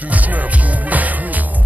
snaps when we.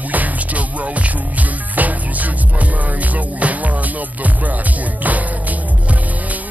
We used to routers and vultures, six by nines old, the line of the back window.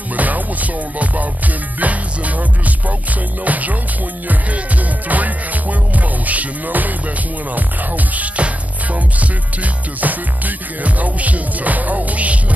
But now it's all about them D's and hundred spokes. Ain't no joke when you're hitting three wheel motion. Now back when I'm coasting from city to city and ocean to ocean.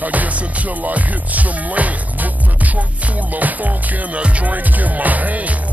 I guess until I hit some land with a trunk full of funk and a drink in my hand.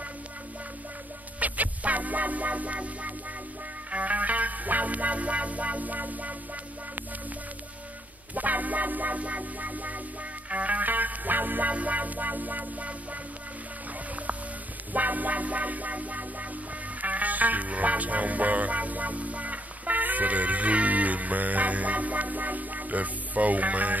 For that hood, man. That foe, man.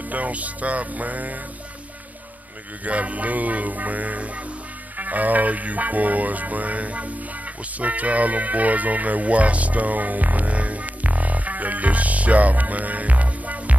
It don't stop, man. Nigga got love, man. All you boys, man. What's up to all them boys on that Washstone, man? That little shop, man.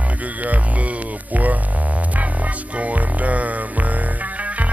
Nigga got love, boy. What's going down, man?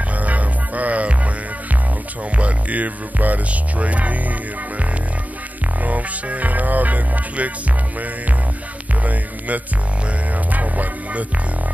Nine five, man. I'm talking about everybody straight in, man. You know what I'm saying? All that complexity, man. That ain't nothing, man. I'm talking about nothing.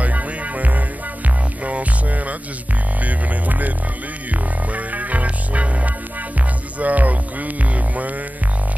Like me, man. You know what I'm saying? I just be living and letting live, man. You know what I'm saying? This is all good, man.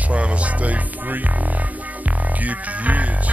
Trying to stay free, get rich,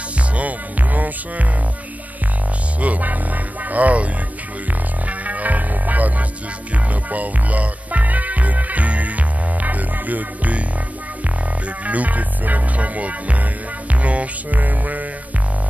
something. You know what I'm saying? What's up, man? All you players, man. All my partners just getting up off lock. That D, that Lil D, that Nuka finna come up, man. You know what I'm saying, man?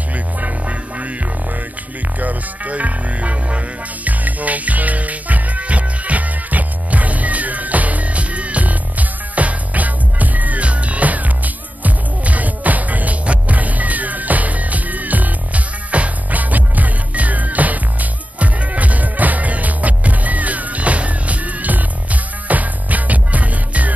Click be real, man. Click gotta stay real, man. You know what I'm saying?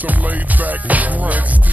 Some laid back? The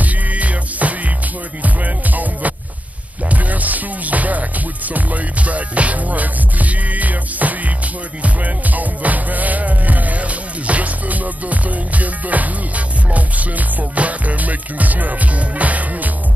DFC putting vent on the. Guess who's back with some laid back? The DFC putting vent on the back. It's just another thing in the hood. Flossing for rap and making snaps when we could.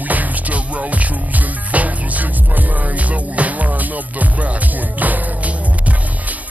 We used to roll trues and votes with six by nines on the line of the back window.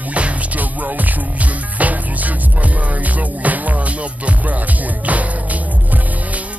We used to roll trues and with six by nines on the line of the back window.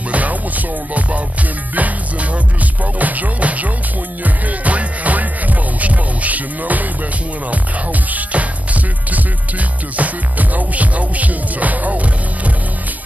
But now it's all about them D's and hundred spoke joke joke when you hit free free motion motion. I lay back when I'm coasting. City city to city and ocean ocean to ocean.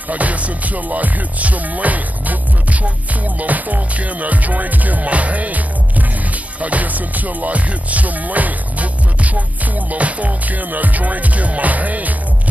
I guess until I hit some land with a trunk full of funk and a drink in my hand. I guess until I hit some land trunk full of funk and a drink in my hand.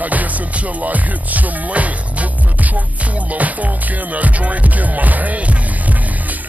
I guess until I hit some land with a trunk full of funk and a drink in my hand.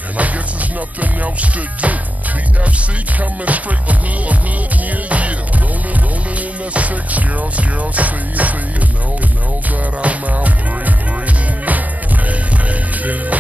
And I guess there's nothing else to do. The FC coming straight from hood, hood near you. Rolling, rolling in the six, girls, girls, see, see, you know, you know that I'm out, breathe, breathe.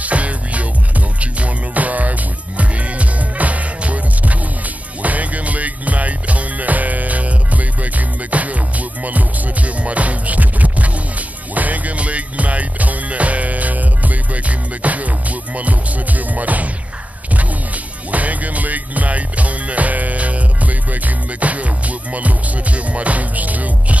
my low sipping my dudes. We're hanging late night on the app, lay back in the cup with my low sipping my deuce deuce.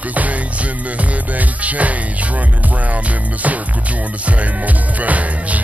Cause things in the hood ain't changed, running around in the circle doing the same old things.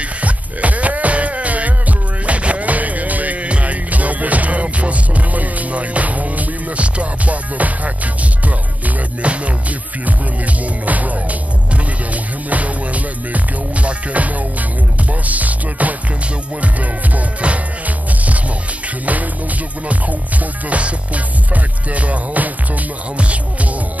fact that I hung from the unsprung.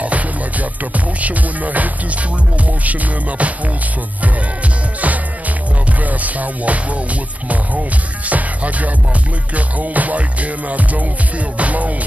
I feel I got the potion when I hit this three-wheel motion and I pose for those. Now that's how I roll with my homies. I got my blinker on right and I don't feel blown.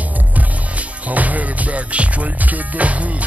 I'm headed back straight to the hood.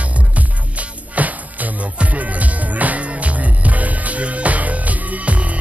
And I'm feeling real good.